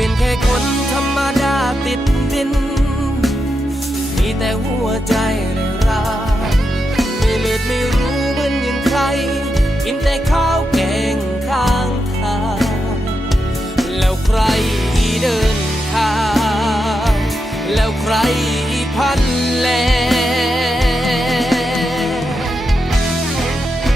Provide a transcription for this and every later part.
เป็นแค่คนธรรมดาติดดิน มีแต่หัวใจเลยรักไม่เลือดไม่รู้เหมือนอย่างใคร กินแต่ข้าวแกงข้างทาง แล้วใครเดินทาง แล้วใครพันแล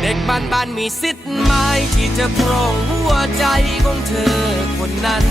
เด็กบ้านบ้านมีสิทธิ์ไหมที่จะครองหัวใจของเธอ คนนั้น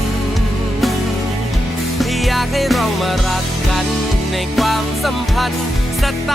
ที่อยากให้เรามารักกันในความสัมพันธ์สไต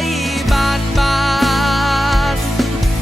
ล์บานบาน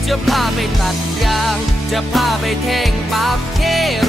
จะพาไปตัดยาง จะพาไปแทงปาล์มเค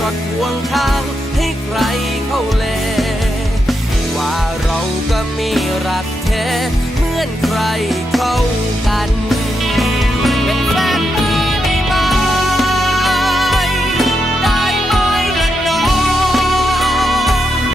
รถพวงทางให้ใครเข้าแลว่าเราก็มีรักแท้เหมือนใคร